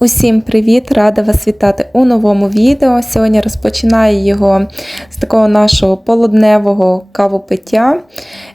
Усім привіт! Рада вас вітати у новому відео. Сьогодні розпочинаю його з такого нашого полудневого кавопиття.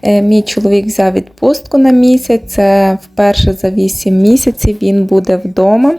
Е, Мій чоловік взяв відпустку на місяць. Це вперше за 8 місяців він буде вдома,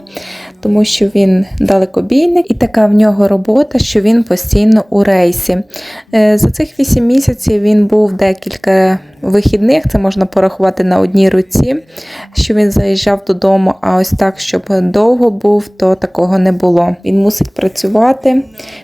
тому що він далекобійник і така в нього робота, що він постійно у рейсі. Е, За цих 8 місяців він був декілька вихідних, це можна порахувати на одній руці, що він заїжджав додому, а ось так, щоб довго був, то такого не було. Він мусить працювати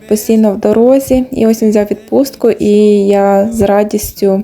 постійно в дорозі. І ось він взяв відпустку, і я з радістю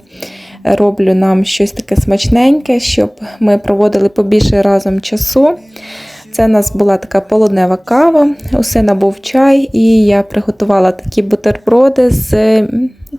роблю нам щось таке смачненьке, щоб ми проводили побільше разом часу. Це у нас була така полуднева кава, у сина був чай, і я приготувала такі бутерброди з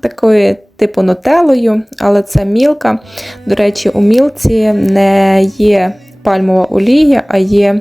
такою типу нутелою, але це мілка. До речі, у мілці не є пальмова олія, а є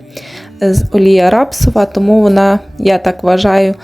е, олія рапсова, тому вона, я так вважаю,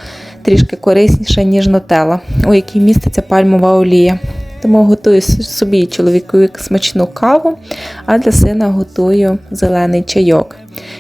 трішки корисніша, ніж нутела, у якій міститься пальмова олія. Тому готую собі і чоловікові смачну каву, а для сина готую зелений чайок.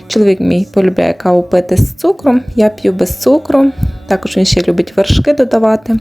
Чоловік мій полюбляє каву пити з цукром, я п'ю без цукру. Також він ще любить вершки додавати.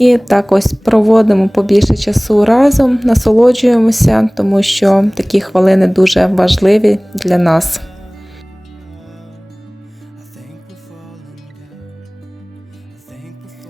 І так ось проводимо побільше часу разом, насолоджуємося, тому що такі хвилини дуже важливі для нас.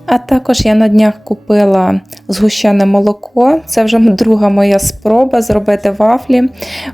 А також я на днях купила згущене молоко. Це вже друга моя спроба зробити вафлі.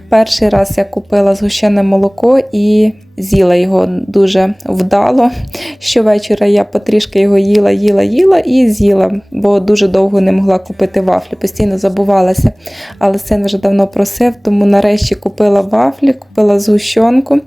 Перший раз я купила згущене молоко і з'їла його дуже вдало. Щовечора я потрішки його їла, їла, їла і з'їла, бо дуже довго не могла купити вафлі, постійно забувалася. Але син вже давно просив, тому нарешті купила вафлі, купила згущенку.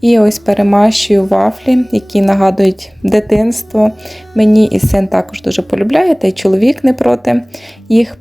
І ось перемащую вафлі, які нагадують дитинство. Мені і син також дуже полюбляє, та й чоловік не проти їх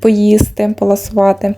поїсти, поласувати.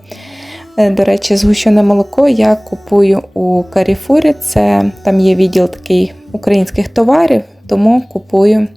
Е, До речі, згущене молоко я купую у Каріфурі. Це там є відділ такий українських товарів, тому купую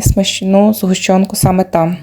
смачну згущенку саме там.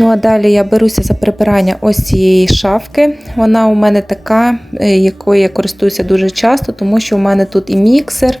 Ну а далі я беруся за прибирання ось цієї шафки. Вона у мене така, е, якою я користуюся дуже часто, тому що у мене тут і міксер,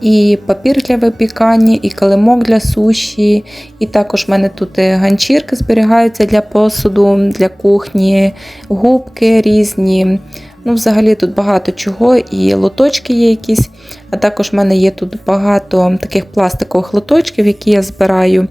і папір для випікання, і килимок для суші, і також в мене тут е, ганчірки зберігаються для посуду, для кухні, губки різні. Ну, взагалі тут багато чого, і лоточки є якісь, а також в мене є тут багато таких пластикових лоточків, які я збираю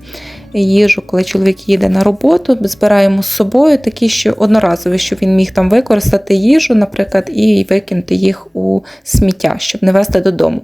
їжу, коли чоловік їде на роботу, збираємо з собою такі, що одноразові, щоб він міг там використати їжу, наприклад, і викинути їх у сміття, щоб не вести додому.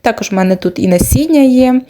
Також в мене тут і насіння є,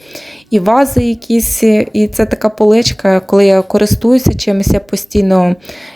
і вази якісь, і це така поличка, коли я користуюся чимось, я постійно,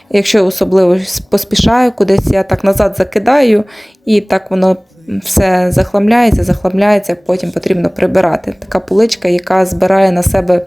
якщо особливо поспішаю кудись, я так назад закидаю, і так воно все захламляється, захламляється, потім потрібно прибирати. Така поличка, яка збирає на себе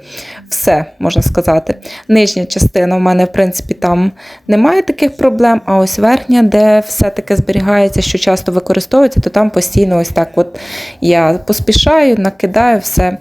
все, можна сказати. Нижня частина у мене, в принципі, там немає таких проблем, а ось верхня, де все таке зберігається, що часто використовується, то там постійно ось так от я поспішаю, накидаю все,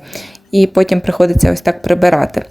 і потім приходиться ось так прибирати.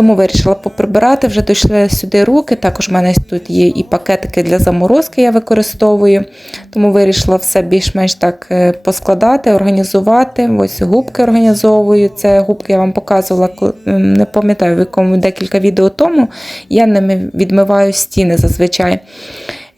Тому вирішила поприбирати, вже дійшли сюди руки. Також в мене тут є і пакетики для заморозки, я використовую. Тому вирішила все більш-менш так е, поскладати, організувати. Ось губки організовую. Це губки я вам показувала, не пам'ятаю, в якому декілька відео тому. Я ними відмиваю стіни зазвичай.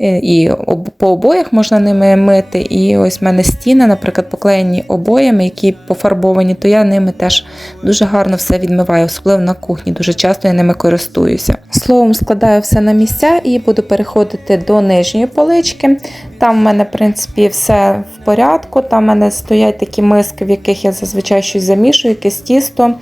Е, І по обоях можна ними мити. І ось в мене стіни, наприклад, поклеєні обоями, які пофарбовані, то я ними теж дуже гарно все відмиваю, особливо на кухні. Дуже часто я ними користуюся. Словом, складаю все на місця і буду переходити до нижньої полички. Там в мене, в принципі, все в порядку. Там в мене стоять такі миски, в яких я зазвичай щось замішую, якесь тісто.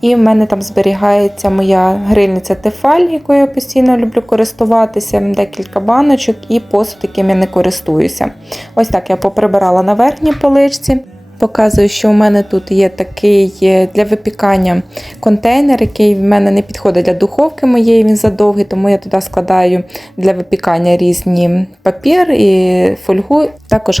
І в мене там зберігається моя грильниця Тефаль, якою я постійно люблю користуватися, декілька баночок і посуд, яким я не користуюся. Ось так я поприбирала на верхній поличці. Показую, що у мене тут є такий е, для випікання контейнер, який в мене не підходить для духовки моєї, він задовгий, тому я туди складаю для випікання різні папір і фольгу, також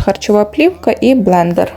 харчова плівка і блендер.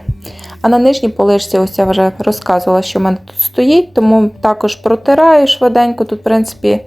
А на нижній полишці, ось я вже розказувала, що в мене тут стоїть, тому також протираю швиденько, тут, в принципі,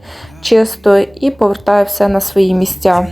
чисто, і повертаю все на свої місця.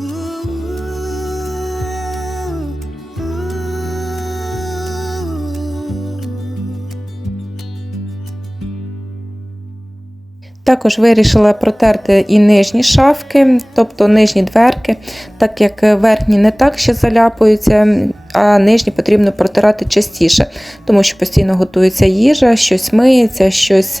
Також вирішила протерти і нижні шафки, тобто нижні дверки, так як верхні не так ще заляпуються, а нижні потрібно протирати частіше, тому що постійно готується їжа, щось миється, щось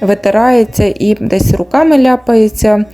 витирається і десь руками ляпається.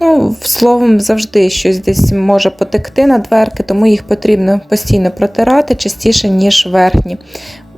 Ну, словом, завжди щось десь може потекти на дверки, тому їх потрібно постійно протирати частіше, ніж верхні.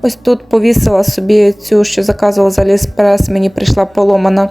Ось тут повісила собі цю, що заказувала з Аліспрес, мені прийшла поломана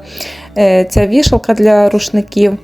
е, ця вішалка для рушників.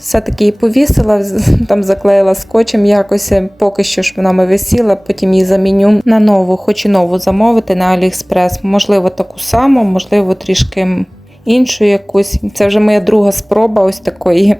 Все-таки її повісила, там заклеїла скотчем якось, е, поки що ж вона ми висіла, потім її заміню на нову, хочу нову замовити на Аліекспрес. Можливо, таку саму, можливо, трішки іншу якусь. Це вже моя друга спроба ось такої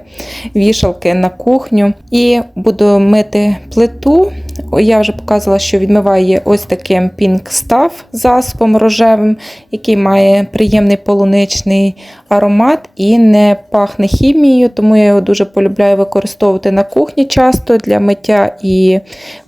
вішалки на кухню. І буду мити плиту. Я вже показувала, що відмиває ось таким Pink Stuff засобом рожевим, який має приємний полуничний аромат і не пахне хімією, тому я його дуже полюбляю використовувати на кухні часто для миття і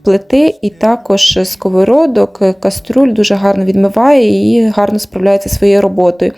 плити, і також сковородок, каструль дуже гарно відмиває і гарно справляється своєю роботою.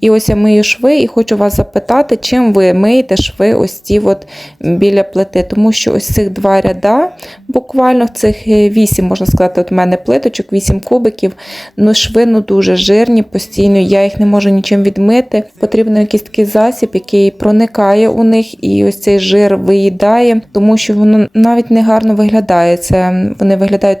І ось я мию шви і хочу вас запитати, чим ви миєте шви ось ці от біля плити, тому що ось цих два ряда, буквально цих е, вісім, можна сказати, от у мене плиточок, вісім кубиків, ну шви ну дуже жирні постійно, я їх не можу нічим відмити. Потрібен якийсь засіб, який проникає у них, і ось цей жир виїдає, тому що воно навіть не гарно виглядає. Це вони виглядають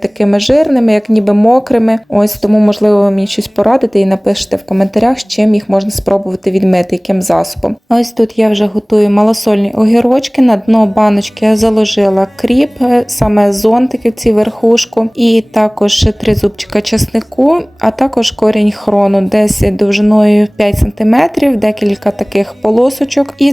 такими жирними, як ніби мокрими. Ось тому, можливо, ви мені щось порадите і напишете в коментарях, з чим їх можна спробувати відмити, яким засобом. Ось тут я вже готую малосольні огірочки. На дно баночки я заложила кріп, е, саме зонтики ці верхушку, і також три зубчика часнику, а також корінь хрону, десь довжиною 5 см, декілька таких полосочок, і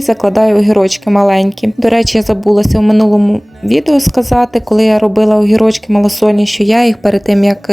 закладаю огірочки маленькі. До речі, я забулася у минулому відео сказати, коли я робила огірочки малосольні, що я їх перед тим як.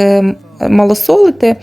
Малосолити,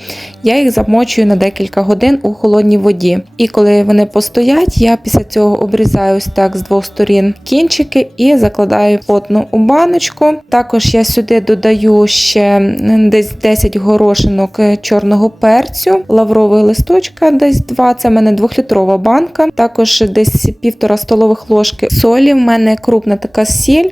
я їх замочую на декілька годин у холодній воді. І коли вони постоять, я після цього обрізаю так з двох сторін кінчики і закладаю плотно у баночку. Також я сюди додаю ще десь 10 горошинок чорного перцю, лаврової листочка, десь 2, це в мене 2-літрова банка. Також десь півтора столових ложки солі. В мене крупна така сіль.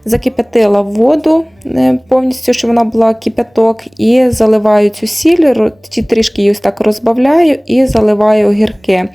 Закип'ятила воду е, повністю, щоб вона була кип'яток, і заливаю цю сіль, ті трішки її так розбавляю і заливаю огірки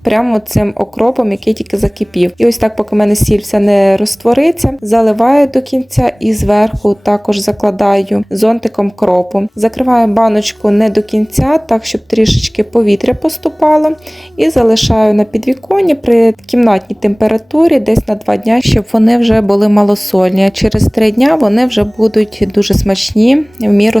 прямо цим окропом, який тільки закипів. І ось так, поки в мене сіль вся не розтвориться, заливаю до кінця і зверху також закладаю зонтиком кропу. Закриваю баночку не до кінця, так щоб трішечки повітря поступало, і залишаю на підвіконні при кімнатній температурі десь на 2 дня, щоб вони вже були малосольні. Через 3 дня вони вже будуть дуже смачні, в міру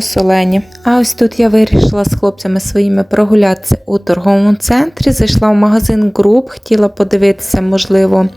солені. А ось тут я вирішила з хлопцями своїми прогулятися у торговому центрі. Зайшла в магазин груп, хотіла подивитися, можливо,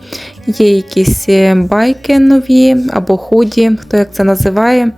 є якісь е, байки нові або худі, хто як це називає.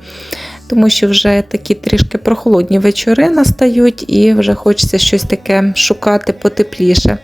Тому що вже такі трішки прохолодні вечори настають, і вже хочеться щось таке шукати потепліше.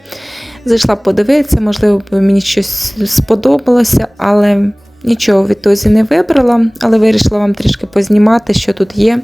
Зайшла подивитися, можливо, мені щось сподобалося, але нічого відтоді не вибрала, але вирішила вам трішки познімати, що тут є.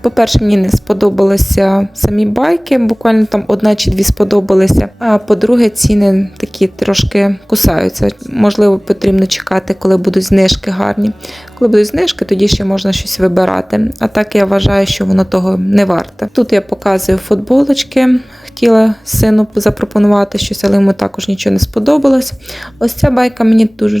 По-перше, мені не сподобалися самі байки, буквально там одна чи дві сподобалися. А по-друге, ціни такі трошки кусаються. Можливо, потрібно чекати, коли будуть знижки гарні. Коли будуть знижки, тоді ще можна щось вибирати. А так я вважаю, що воно того не варте. Тут я показую футболочки. Хотіла сину запропонувати щось, але йому також нічого не сподобалось. Ось ця байка мені дуже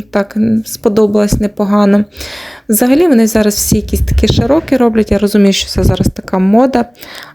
так сподобалась непогано. Взагалі вони зараз всі якісь такі широкі роблять. Я розумію, що це зараз така мода,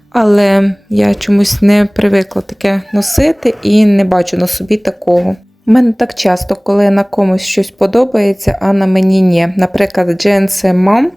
але я чомусь не привикла таке носити і не бачу на собі такого. У мене так часто, коли на комусь щось подобається, а на мені ні. Наприклад, джинси мам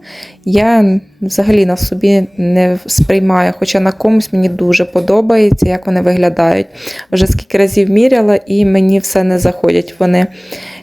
я взагалі на собі не сприймаю, хоча на комусь мені дуже подобається, як вони виглядають. Вже скільки разів міряла, і мені все не заходять. Вони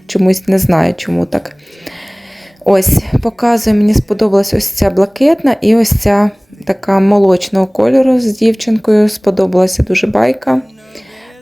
чомусь не знаю, чому так. Ось, показую, мені сподобалась ось ця блакитна і ось ця така молочного кольору з дівчинкою. Сподобалася дуже байка,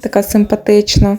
така симпатична.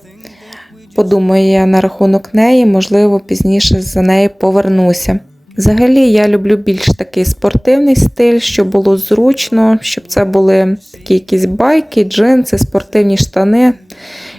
Подумаю я на рахунок неї, можливо, пізніше за нею повернуся. Взагалі, я люблю більш такий спортивний стиль, щоб було зручно, щоб це були такі якісь байки, джинси, спортивні штани,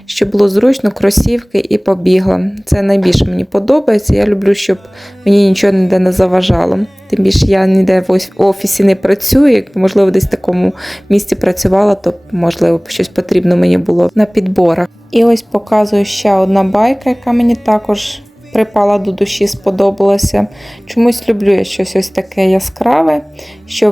щоб було зручно, кросівки і побігла. Це найбільше мені подобається. Я люблю, щоб мені нічого ніде не заважало. Тим більше я ніде в офісі не працюю. Якби, можливо, десь в такому місці працювала, то можливо щось потрібно мені було на підборах. І ось показую ще одна байка, яка мені також припала до душі, сподобалася. Чомусь люблю я щось ось таке яскраве, що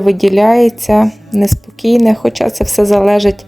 виділяється, неспокійне, хоча це все залежить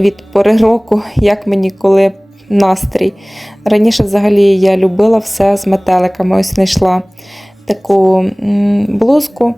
від пори року, як мені коли настрій. Раніше взагалі я любила все з метеликами. Ось знайшла таку блузку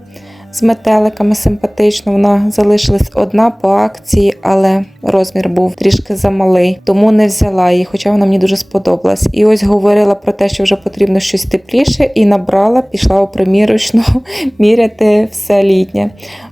з метеликами симпатичну. Вона залишилась одна по акції, але розмір був трішки замалий, тому не взяла її, хоча вона мені дуже сподобалась. І ось говорила про те, що вже потрібно щось тепліше, і набрала, пішла у примірочну міряти все літнє.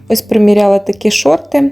Ось приміряла такі шорти.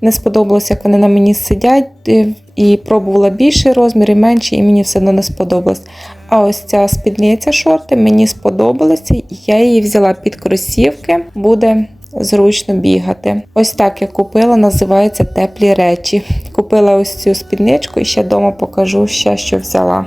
Не сподобалось, як вони на мені сидять, е, і пробувала більший розмір і менший, і мені все одно не сподобалось. А ось ця спідниця шорти мені сподобалася, і я її взяла під кросівки, буде зручно бігати. Ось так я купила, називається теплі речі. Купила ось цю спідничку і ще вдома покажу ще, що взяла.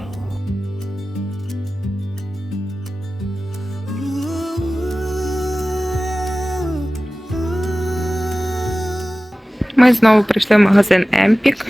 Ми знову прийшли в магазин Емпік.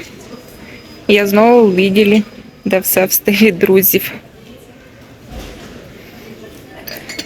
Я знову в відділі, де все в стилі друзів.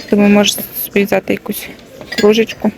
Думаю, можете собі взяти якусь кружечку.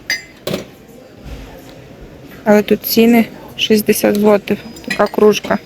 Але тут ціни 60 злотих. Така кружка.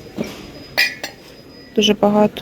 Дуже багато.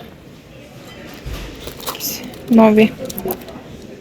Нові.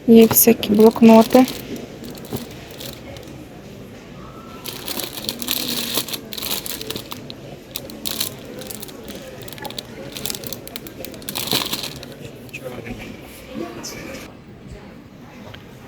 Є всякі блокноти.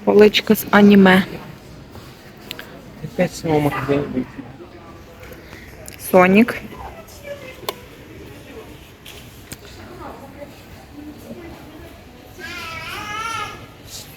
Поличка з аніме. Сонік.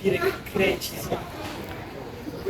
Я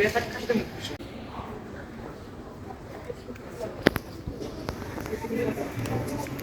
так каждому пишу.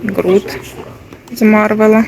Грут з Марвела.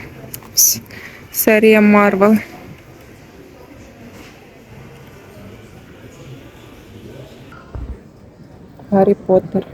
Серія Марвел. Гаррі Поттер.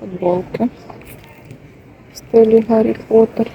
Футболки. В стилі Гаррі Поттер.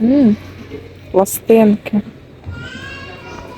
М, Пластинки.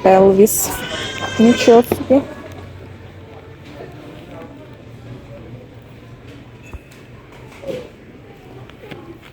Елвіс. Нічого собі.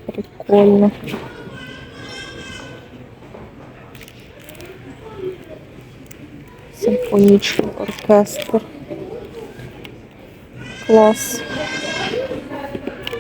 Прикольно. Симфонічний оркестр. Клас.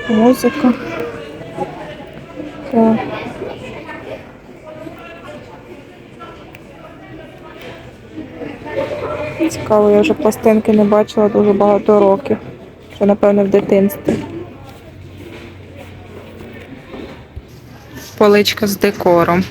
Музика. Так. Цікаво, я вже пластинки не бачила дуже багато років. Ще, напевно, в дитинстві. Поличка з декором.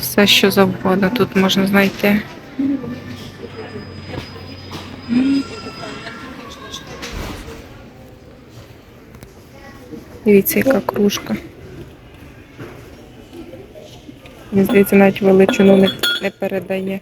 Все, що завгодно тут можна знайти. Дивіться, яка кружка. Мені здається, навіть величину не, не передає.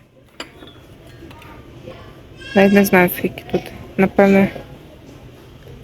Навіть не знаю, скільки тут. Напевне,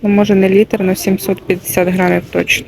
ну може не літр, але 750 грамів точно.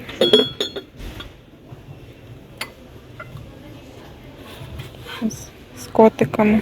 З, з котиками.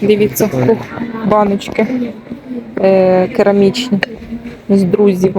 Дивіться, баночки е, керамічні з друзів.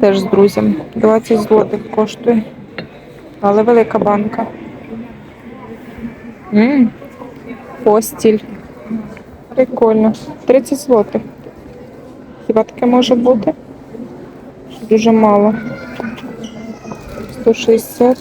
Теж з друзями. 20 злотих коштує. Але велика банка. М, Постіль. Прикольно. 30 злотих. Хіба таке може бути? Дуже мало. 160.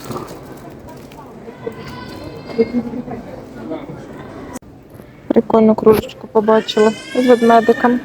Прикольну кружечку побачила. З ведмедиком.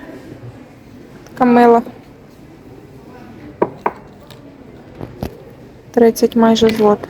Така мила. 30 майже злотих.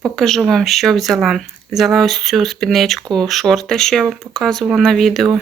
Покажу вам, що взяла. Взяла ось цю спідничку шорти, що я вам показувала на відео.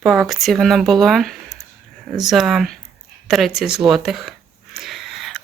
По акції вона була за 30 злотих.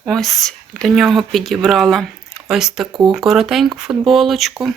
Ось до нього підібрала ось таку коротеньку футболочку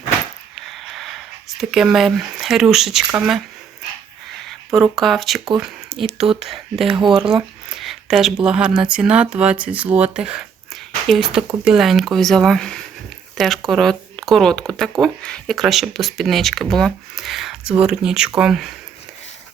з такими рюшечками по рукавчику. І тут, де горло, теж була гарна ціна 20 злотих. І ось таку біленьку взяла. Теж корот, коротку таку, і краще б до спіднички була з воротничком.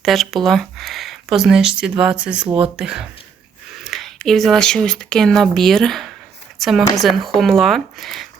Теж була по знижці 20 злотих. І взяла ще ось такий набір. Це магазин Хомла,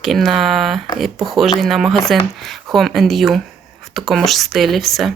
такий на, похожий на магазин Home and You. В такому ж стилі все.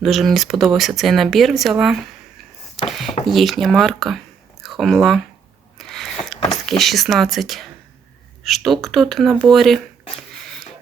Дуже мені сподобався цей набір. Взяла їхня марка Хомла. Ось такий 16 штук тут в наборі.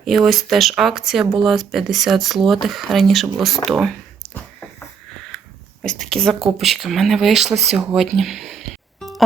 І ось теж акція була з 50 злотих, раніше було 100. Ось такі закупочки в мене вийшли сьогодні.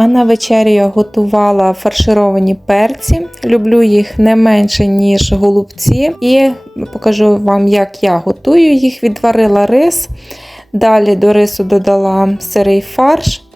А на вечерю я готувала фаршировані перці. Люблю їх не менше, ніж голубці. І покажу вам, як я готую їх. Відварила рис. Далі до рису додала сирий фарш.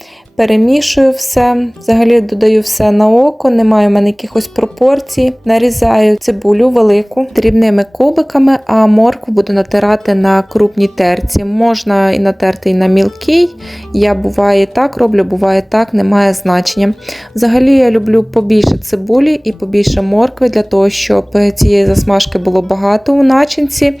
Перемішую все, взагалі додаю все на око, немає в мене якихось пропорцій. Нарізаю цибулю велику дрібними кубиками, а моркву буду натирати на крупній терці. Можна і натерти і на мілкій. Я буває так роблю, буває так, немає значення. Взагалі я люблю побільше цибулі і побільше моркви для того, щоб цієї засмажки було багато у начинці.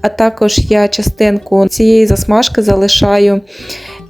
А також я частинку цієї засмажки залишаю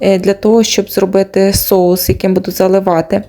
для того, щоб зробити соус, яким буду заливати.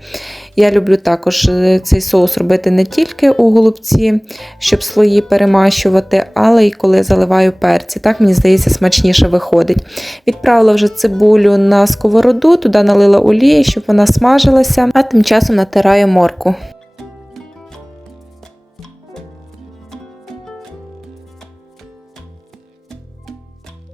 Я люблю також е, цей соус робити не тільки у голубці, щоб слої перемащувати, але й коли заливаю перці. Так, мені здається, смачніше виходить. Відправила вже цибулю на сковороду, туди налила олії, щоб вона смажилася, а тим часом натираю морку.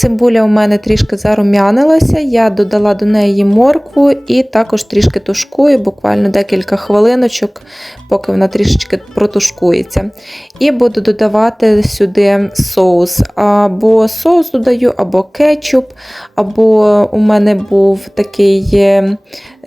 Цибуля у мене трішки зарум'янилася, я додала до неї моркву і також трішки тушкую, буквально декілька хвилиночок, поки вона трішечки протушкується. І буду додавати сюди соус. Або соус додаю, або кетчуп, або у мене був такий е,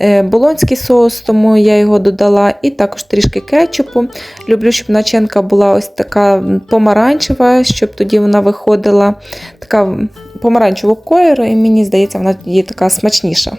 е, болонський соус, тому я його додала, і також трішки кетчупу. Люблю, щоб начинка була ось така помаранчева, щоб тоді вона виходила така помаранчевого кольору, і мені здається, вона тоді така смачніша.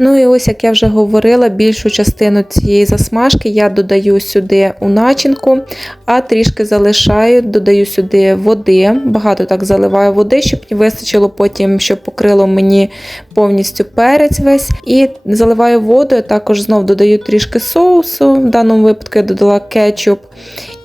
Ну і ось, як я вже говорила, більшу частину цієї засмажки я додаю сюди у начинку, а трішки залишаю, додаю сюди води. Багато так заливаю води, щоб вистачило потім, щоб покрило мені повністю перець весь. І заливаю воду, я також знов додаю трішки соусу. В даному випадку я додала кетчуп.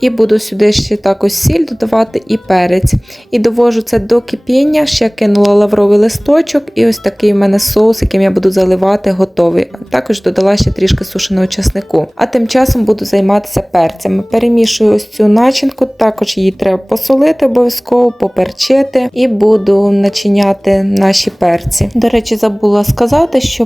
І буду сюди ще також сіль додавати і перець. І довожу це до кипіння, ще кинула лавровий листочок, і ось такий в мене соус, яким я буду заливати, готовий. Також додала ще трішки сушеного часнику. А тим часом буду займатися перцями. Перемішую ось цю начинку, також її треба посолити обов'язково, поперчити і буду начиняти наші перці. До речі, забула сказати, що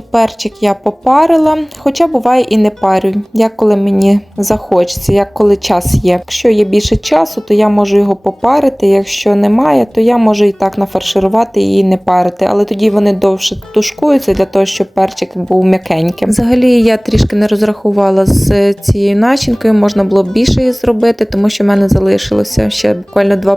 перчик я попарила, хоча буває і не парю, як коли мені захочеться, як коли час є. Якщо є більше часу, то я можу його попарити. Якщо немає, то я можу і так нафарширувати і не парити. Але тоді вони довше тушкуються для того, щоб перчик був м'якеньким. Взагалі я трішки не розрахувала з цією начинкою. Можна було більше її зробити, тому що в мене залишилося ще буквально два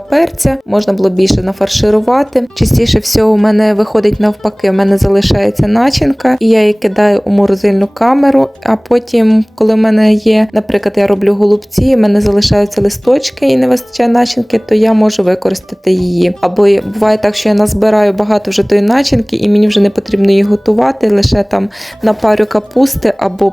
перця. Можна було більше нафарширувати. Частіше всього у мене виходить навпаки. У мене залишається начинка, і я її кидаю у морозильну камеру. А потім, коли в мене є, наприклад, я роблю голубці, в мене залишаються листочки і не вистачає начинки, то я можу використати її. Або буває так, що я назбираю багато вже тої начинки, і мені вже не потрібно її готувати, лише там напарю капусти або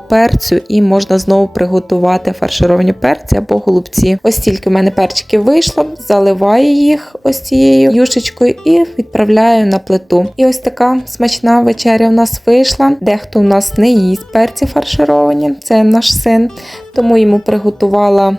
перцю, і можна знову приготувати фаршировані перці або голубці. Ось тільки в мене перчиків вийшло, заливаю їх ось цією юшечкою і відправляю на плиту. І ось така смачна вечеря в нас вийшла. Дехто у нас не їсть перці фаршировані, це наш син, тому йому приготувала.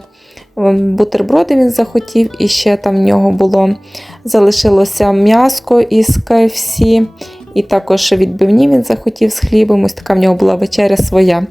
Бутерброди він захотів, і ще там в нього було залишилося м'яско із KFC, і також відбивні він захотів з хлібом. Ось така в нього була вечеря своя.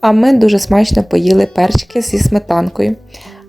А ми дуже смачно поїли перчики зі сметанкою.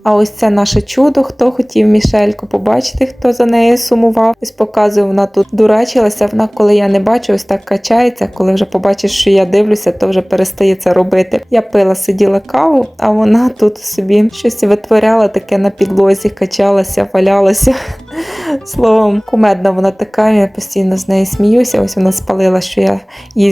А ось це наше чудо, хто хотів Мішельку побачити, хто за нею сумував. Ось показую, вона тут дурачилася. Вона, коли я не бачу, ось так качається. Коли вже побачиш, що я дивлюся, то вже перестає це робити. Я пила, сиділа каву, а вона тут собі щось витворяла, таке на підлозі, качалася, валялася. Словом, кумедна вона така, я постійно з нею сміюся. Ось вона спалила, що я її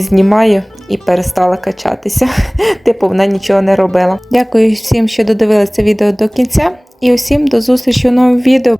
знімаю і перестала качатися. Типу, вона нічого не робила. Дякую всім, що додивилися відео до кінця, і усім до зустрічі у новому відео.